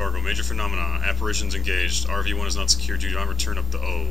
Cargo, major phenomena. Apparitions engaged. RV1 is not secured. Do not return up the O.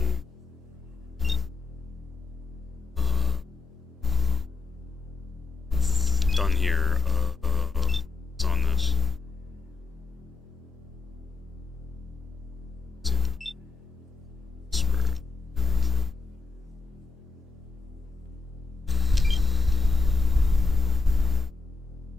Done here. Uh, what's on this?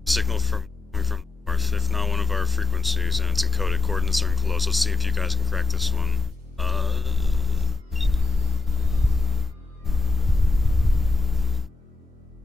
Signal from north, if not one of our frequencies, and it's encoded. Coordinates are enclosed. Let's see if you guys can crack this one. Uh...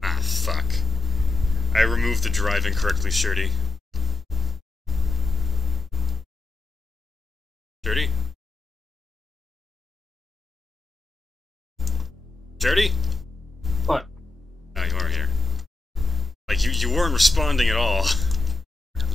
Ah, fuck. I removed the drive incorrectly, Shirty. Shirty? Shirty? What? Oh, you are here. Like, you, you weren't responding at all.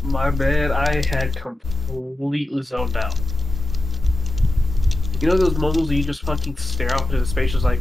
My bad, I had completely zoned out. You know those moments where you just fucking stare out into the space just like,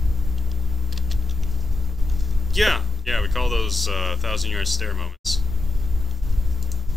Yeah, yeah, we call those uh, thousand yard stare moments.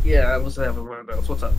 yeah, I was having one of those. What's up?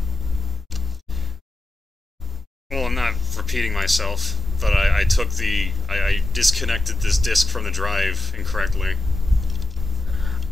Well, I'm not repeating myself, but I, I took the. I, I disconnected this disk from the drive incorrectly.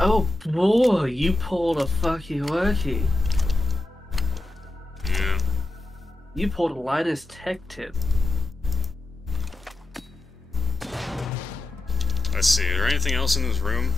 Oh boy, you pulled a fucking worky. Yeah. You pulled a Linus Tech Tip. Let's see, is there anything else in this room?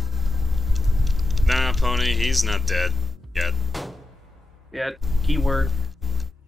Nah, Pony, he's not dead yet. Yeah, keyword.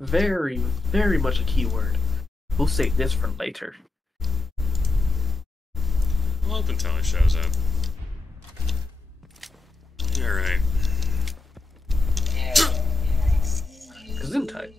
Very, very much a keyword. We'll save this for later. I'll hope until he shows up. Alright. Gesundheit.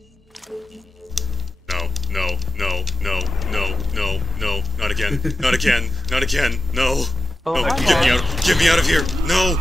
No, no, no, no, no, no, no, not again, not again, not again, no. Oh, no, get me out, get me out of here, no!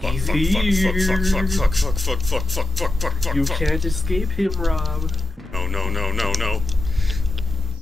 Fuck, fuck, fuck, fuck, fuck, fuck, fuck, fuck, fuck, fuck, fuck, fuck, fuck, You fuck. can't escape him, Rob. No, no, no, no, no,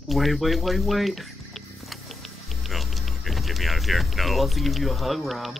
Wait, wait, wait, wait. no. Okay, get me out of here, He no. wants to give you a hug, Rob.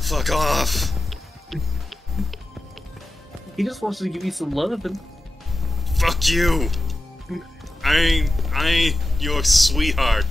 Fuck off! He just wants to give you some love and Fuck you! I ain't, I ain't your sweetheart.